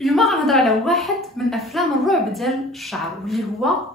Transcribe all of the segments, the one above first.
اليوم غنهضر على واحد من أفلام الرعب ديال الشعر واللي هو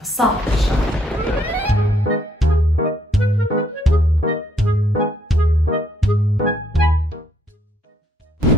بساط الشعر.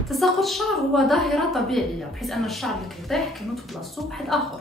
تساقط الشعر هو ظاهرة طبيعية بحيث أن الشعر اللي كيطيح كينوض في بلاصتو بواحد آخر.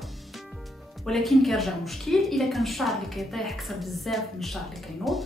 ولكن كيرجع مشكل إلا كان الشعر اللي كيطيح أكثر بزاف من الشعر اللي كينوض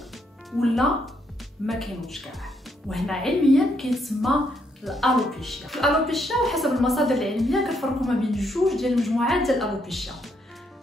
ولا ما كينوضش كاع. وهنا علميا كيتسمى الألوبيشيا الألوبيشيا وحسب المصادر العلمية كنفرقوا ما بين جوج ديال المجموعات ديال الألوبيشيا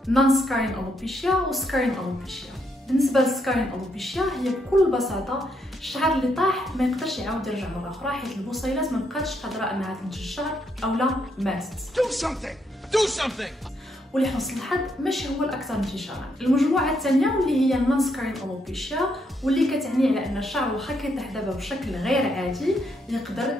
نون سكارين الوبيشيا وسكارين الوبيشيا بالنسبة للسكارين الوبيشيا هي بكل بساطة الشعر اللي طاح ما يقدرش يعاود يرجع مرة أخرى حيت البصيلات ما بقاتش قادرة إنها تنتج الشعر اولا ماتت Do something! Do something! ولحسن الحظ ماشي هو الأكثر انتشارا. المجموعة الثانية واللي هي النون سكارين الوبيشيا واللي كتعني على أن الشعر واخا كيطيح دابا بشكل غير عادي يقدر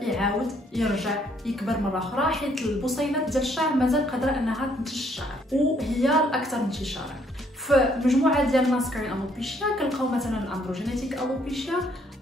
يعاود يرجع يكبر مرة أخرى حيت البصيلات ديال الشعر مازال قادرة أنها تنتج الشعر وهي الأكثر انتشارا. في المجموعه ديال ال non-scarring alopecia كنلقاو مثلا ال androgenetic alopecia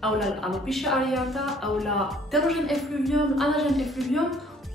اولا ال alopecia areata اولا telogen effluvium ال anagen effluvium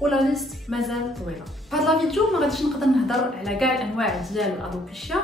و la liste مازال طويلة. في هذا الفيديو ما غاديش نقدر نهضر على كاع الأنواع ديال ال alopecia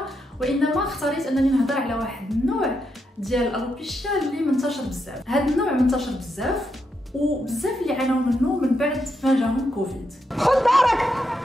وإنما اختاريت أنني نهضر على واحد النوع ديال ال alopecia اللي منتشر بزاف. هذا النوع منتشر بزاف وبزاف اللي عانوا منه من بعد ما جاهم كوفيد. خذ دارك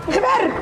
غبر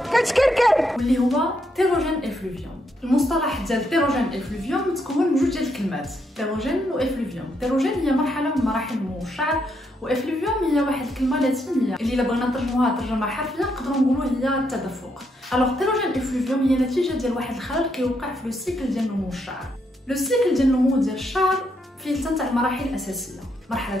كتكركر واللي هو telogen effluvium. المصطلح ديال telogen effluvium متكون من جوج ديال الكلمات. telogen و effluvium telogen هي مرحلة من مراحل نمو الشعر و effluvium هي واحد الكلمة لاتينيه اللي إلا بغينا نترجموها ترجمة حرفية نقدروا نقولوا هي التدفق. alors telogen effluvium هي نتيجة ديال واحد الخلل كيوقع في le cycle ديال نمو الشعر le cycle ديال النمو ديال الشعر فيه ثلاثة المراحل الاساسيه مرحلة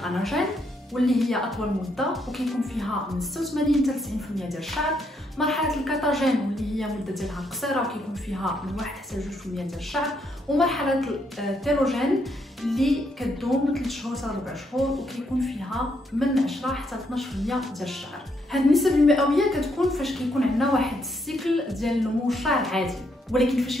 ال anagen واللي هي أطول مدة وكيكون فيها من 86 حتى 90% ديال الشعر. مرحلة ال catagen واللي هي مدة ديالها قصيرة وكيكون فيها من 1 حتى 2% ديال الشعر. ومرحلة ال telogen اللي كدوم من 3 شهور حتى 4 شهور وكيكون فيها من 10 حتى 12% ديال الشعر. هاد النسب المئوية كتكون فاش كيكون عندنا واحد ال cycle ديال نمو الشعر عادي. ولكن فاش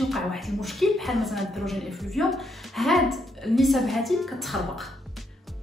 يوقع واحد المشكل بحال مثلا ال telogen effluvium هاد النسب هادي كتخربق.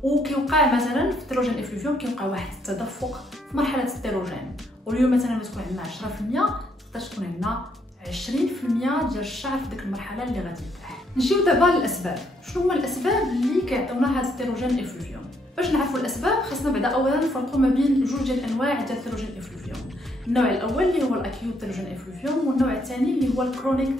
وكيوقع مثلا في ال telogen effluvium كيوقع واحد التدفق في مرحلة ال telogen واليوم مثلا تكون عندنا 10% تقدر تكون عندنا 20% ديال الشعر في ديك المرحلة اللي غادي يطيح نجيو دابا للأسباب. شنو هما الأسباب اللي كيعطيونا هذا ال telogen effluvium باش نعرفوا الأسباب خاصنا بعدا اولا نفرقوا ما بين جوج ديال الأنواع ديال ال telogen effluvium النوع الأول اللي هو ال acute telogen effluvium والنوع الثاني اللي هو ال chronic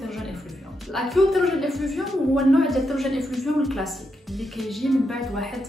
telogen effluvium ال acute telogen effluvium هو النوع ديال ال telogen effluvium ال classique اللي كيجي من بعد واحد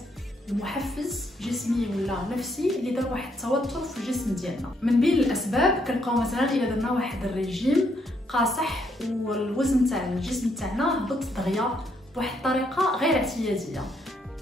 المحفز جسمي ولا نفسي اللي دار واحد التوتر في الجسم ديالنا. من بين الأسباب كنلقاو مثلا الا درنا واحد الريجيم قاصح والوزن تاع الجسم تاعنا هبط دغيا بواحد الطريقة غير اعتيادية.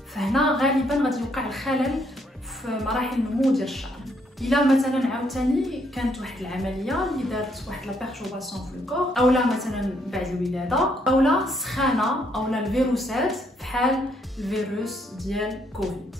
فهنا غالبا غادي يوقع الخلل في مراحل النمو ديال الشعر. إلا مثلا عاوتاني كانت واحد العملية اللي دارت واحد la perturbation في ال corps أولا مثلا بعد الولادة أولا سخانة أولا الفيروسات بحال الفيروس ديال كوفيد.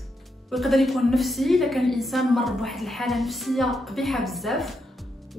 ويقدر يكون نفسي الا كان الإنسان مر بواحد الحالة نفسية قبيحة بزاف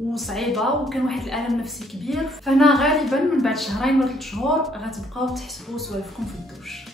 وصعيبة وكان واحد الألم نفسي كبير فهنا غالبا من بعد شهرين ولا 3 شهور غتبقاو تحسبوا سوالفكم في الدوش.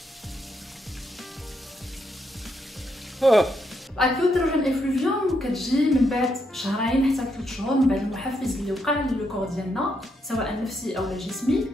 ال acute telogen effluvium كتجي من بعد شهرين حتى ثلاث شهور من بعد المحفز اللي وقع لل corps ديالنا سواء نفسي أو جسمي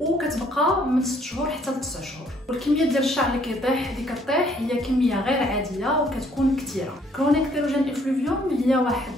وكتبقى من 6 شهور حتى ل 9 شهور. والكمية ديال الشعر اللي كيطيح اللي كطيح هي كمية غير عادية وكتكون كثيرة. chronic telogen effluvium هي واحد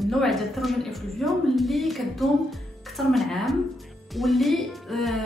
النوع ديال ال telogen effluvium اللي كدوم أكثر من عام. واللي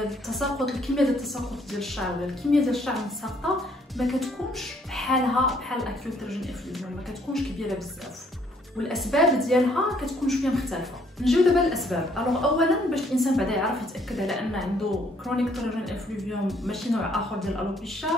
التساقط الكمية ديال التساقط ديال الشعر الكمية ديال الشعر المتساقطه ما كتكونش بحالها بحال ال acute telogen effluvium ما كتكونش كبيرة بزاف. والأسباب ديالها كتكون شوية مختلفة. نجيو دابا للأسباب. alors اولا باش الإنسان بعدا يعرف يتأكد على أن عنده chronic telogen effluvium ماشي نوع آخر ديال ال alopecia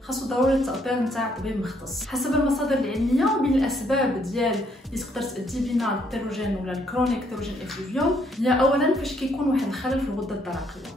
خاصو ضروري التأطير نتاع طبيب مختص. حسب المصادر العلمية ومن الأسباب ديال اللي تقدر تؤدي بنا ال telogen ولا ال chronic telogen effluvium هي اولا فاش كيكون واحد الخلل في الغدة الدرقية.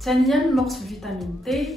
ثانيا نقص في فيتامين دي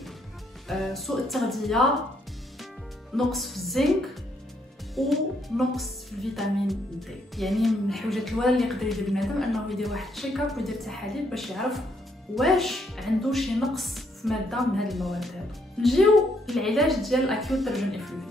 سوء التغذية نقص في الزنك ونقص في الفيتامين دي يعني من الحوجات الاولى اللي يقدر يدير بنادم أنه يدير واحد check-up ويدير تحاليل باش يعرف واش عنده شي نقص في مادة من هاد المواد هادو. نجيو للعلاج ديال ال acute telogen effluvium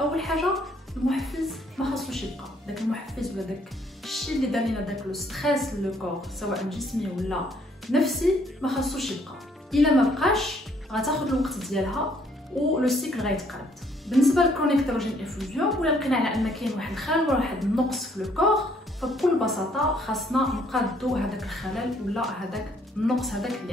أول حاجة المحفز ما خاصوش يبقى. داك المحفز ولا داك الشيء اللي دار لينا داك le stress le corps سواء جسمي ولا نفسي ما خاصوش يبقى. إلا ما بقاش غتاخذ الوقت ديالها و le cycle غيتقاد. بالنسبة لل chronic telogen effluvium ولا لقينا على أن كاين واحد الخلل ولا واحد النقص في le corps فبكل بساطة خاصنا نقادو هذاك الخلل ولا هذاك النقص هذاك اللي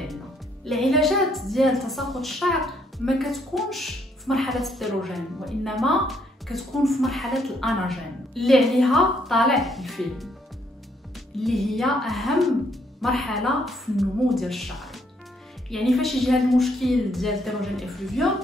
عندنا. العلاجات ديال تساقط الشعر ما كتكونش في مرحلة ال telogen وإنما كتكون في مرحلة ال anagen اللي عليها طالع الفيلم اللي هي أهم مرحلة في النمو ديال الشعر. يعني فاش يجي هذا المشكل ديال ال telogen effluvium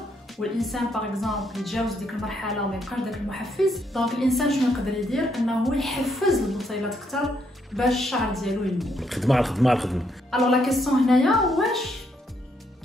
والانسان par exemple يتجاوز ديك المرحلة وما يبقاش داك المحفز. donc الإنسان شنو يقدر يدير؟ إنه يحفز البصيلات أكثر باش الشعر ديالو ينمو. الخدمة على الخدمة على الخدمة. Alors la question هنايا واش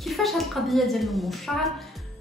كيفاش هاد القضية ديال نمو الشعر؟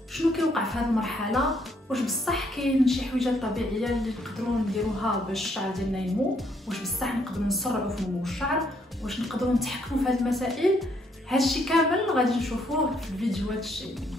شنو كيوقع في هذه المرحلة؟ واش بصح كاين شي حويجات طبيعية اللي نقدروا نديروها باش الشعر ديالنا ينمو؟ واش بصح نقدروا نسرعوا في نمو الشعر؟ واش نقدروا نتحكموا في هذه المسائل؟ هادشي كامل غادي نشوفوه في الفيديوهات الجايين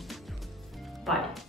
Bye.